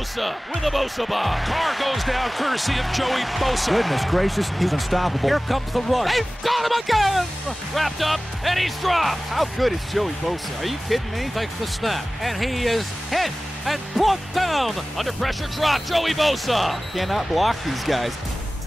Bosa with a Bosa bomb. Carr goes down courtesy of Joey Bosa. Goodness gracious, he's unstoppable. Here comes the rush. They've got him again! Wrapped up, and he's dropped. How good is Joey Bosa? Are you kidding me? Takes the snap, and he is hit and brought down. Under pressure, drop, Joey Bosa. Cannot block these guys.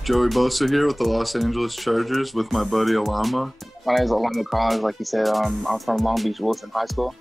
Joey Bosa here with the Los Angeles Chargers with my buddy Alama. My name is Alama Collins. Like you said, um, I'm from Long Beach Wilson High School,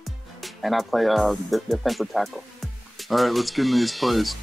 and I play uh, defensive tackle. All right, let's get into these plays.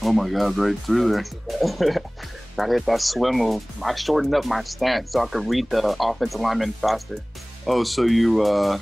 Oh my God, right through there. To hit that swim move. I shortened up my stance so I could read the offensive lineman faster. Oh, so you uh,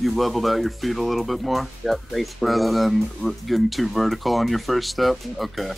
you leveled out your feet a little bit more Yep, basically. rather yep. than getting too vertical on your first step. Okay.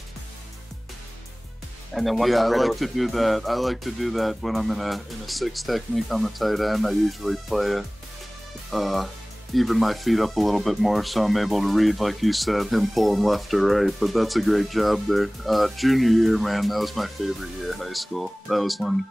and then once Yeah, I I like to do that. I like to do that when I'm in a in a six technique on the tight end. I usually play uh, even my feet up a little bit more, so I'm able to read, like you said, him pulling left or right. But that's a great job there. Uh, junior year, man, that was my favorite year of high school. That was when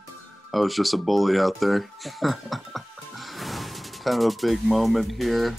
I was just a bully out there. kind of a big moment here.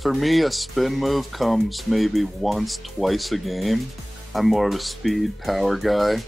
For me, a spin move comes maybe once, twice a game. I'm more of a speed power guy.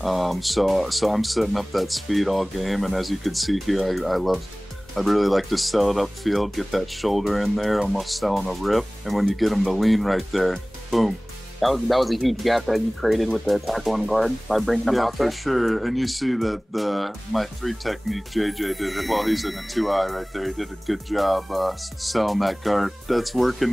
Um, so so I'm setting up that speed all game, and as you can see here, I, I love. I really like to sell it upfield, get that shoulder in there, almost selling a rip, and when you get them to lean right there, boom. that was that was a huge gap that you created with the tackle and guard by bringing them yeah, out for sure. And you see that the my three technique, JJ did it. Well, he's in a two eye right there. He did a good job uh, selling that guard. That's working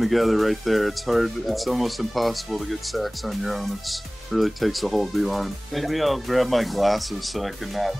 together right there. It's hard. It's almost impossible to get sacks on your own. It's really takes a whole D line. Maybe I'll grab my glasses so I can not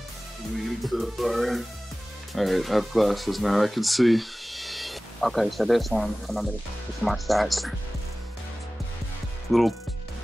lean so far in. All right, I have glasses now. I can see. Okay, so this one, remember, this is my sack. Little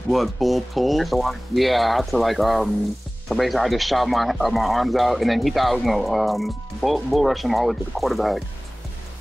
what bull pull? I, yeah, I had to like um. So basically, I just shot my uh, my arms out, and then he thought I was gonna um bull, bull rush him all the way to the quarterback.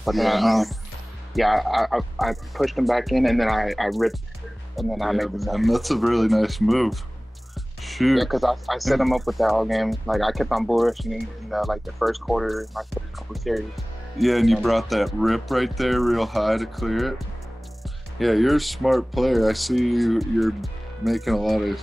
But then, Yeah. um, yeah, I, I I pushed him back in, and then I I ripped, and then I Yeah, made the man, that's a really nice move. Shoot. Yeah, because I, I set him up with that all game. Like I kept on bull rushing in, the, like the first quarter, my first couple series. Yeah, and you brought that rip right there real high to clear it. Yeah, you're a smart player. I see you. You're making a lot of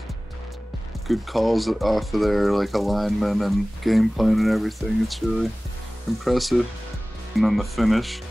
good calls off of their like alignment and game plan and everything. It's really impressive. And then the finish,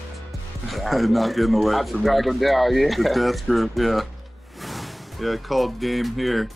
Yeah, not getting away from him down. Yeah. The death grip. Yeah. Yeah, I called game here.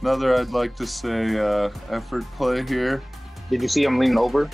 Another, I'd like to say, uh, effort play here. Did you see him leaning over?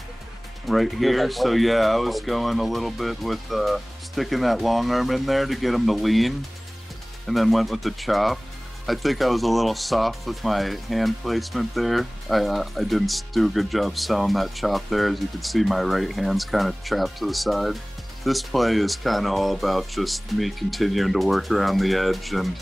right here. So yeah, I was going a little bit with uh, sticking that long arm in there to get him to lean, and then went with the chop. I think I was a little soft with my hand placement there. I uh, I didn't do a good job selling that chop there. As you can see, my right hand's kind of trapped to the side. This play is kind of all about just me continuing to work around the edge, and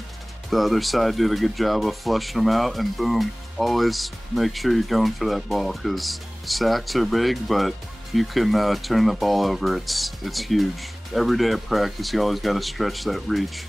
the other side did a good job of flushing them out. And boom, always make sure you're going for that ball because sacks are big, but if you can uh, turn the ball over, it's it's huge. Every day at practice, you always got to stretch that reach.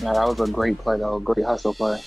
Yeah, that was a great play though. Great hustle play.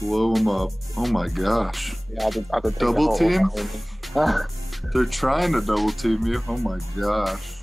Blow them up. Oh my gosh. Yeah, I I Double team? offense with me. They're trying to double team you. Oh my gosh.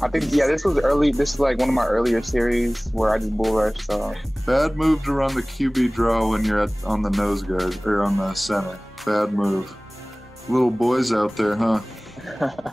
I think yeah, this was early. This is like one of my earlier series where I just bull rushed. So Bad move to run the QB draw when you're at, on the nose guard or on the center. Bad move. Little boys out there, huh?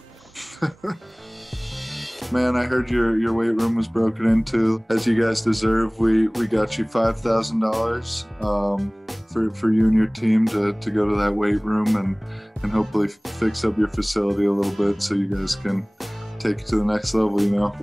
Man, I heard your, your weight room was broken into. As you guys deserve, we, we got you five thousand dollars um, for for you and your team to, to go to that weight room and and hopefully fix up your facility a little bit so you guys can take it to the next level. You know,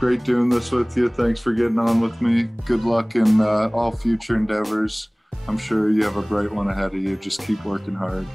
great doing this with you. Thanks for getting on with me. Good luck in uh, all future endeavors. I'm sure you have a bright one ahead of you. Just keep working hard.